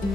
The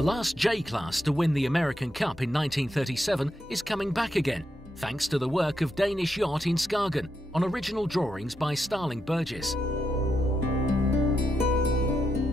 last J-Class to win the America's Cup in 1937 is coming back again, thanks to the work of Danish Yacht in Skagen on original drawings by Starling Burgess.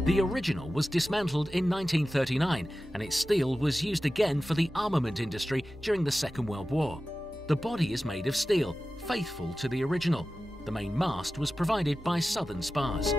The original was dismantled in 1939 and its steel was used again for the armament industry during the Second World War. The body is made of steel, faithful to the original. The main mast was provided by Southern Spars.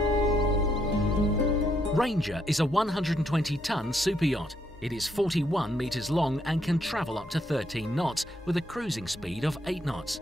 Ranger is a 120-ton super yacht. It is 41 metres long and can travel up to 13 knots with a cruising speed of 8 knots.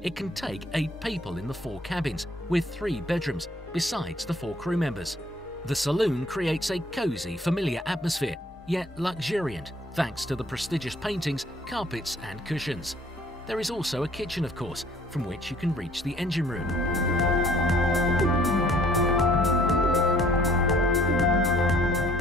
It can take 8 people in the four cabins, with 3 bedrooms, besides the 4 crew members. The saloon creates a cosy, familiar atmosphere, yet luxuriant, thanks to the prestigious paintings, carpets and cushions. There is also a kitchen, of course, from which you can reach the engine room.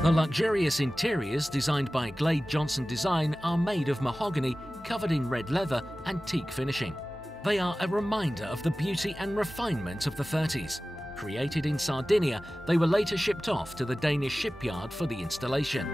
The luxurious interiors designed by Glade Johnson Design are made of mahogany covered in red leather and teak finishing. They are a reminder of the beauty and refinement of the 30s. Created in Sardinia, they were later shipped off to the Danish shipyard for the installation.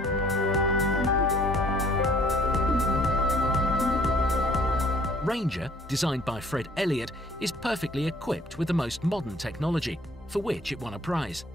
Ranger, designed by Fred Elliott, is perfectly equipped with the most modern technology, for which it won a prize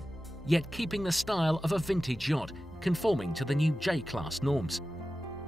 yet keeping the style of a vintage yacht, conforming to the new J-class norms.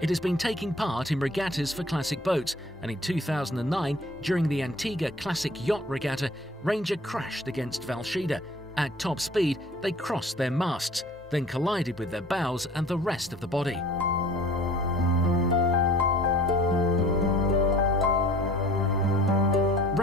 It has been taking part in regattas for classic boats, and in 2009, during the Antigua Classic Yacht Regatta, Ranger crashed against Velsheda. At top speed, they crossed their masts, then collided with their bows and the rest of the body.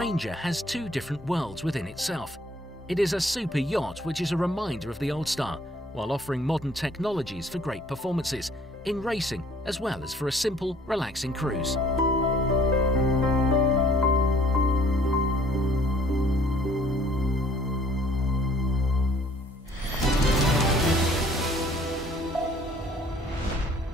Ranger has two different worlds within itself. It is a super yacht which is a reminder of the old star, while offering modern technologies for great performances, in racing as well as for a simple, relaxing cruise.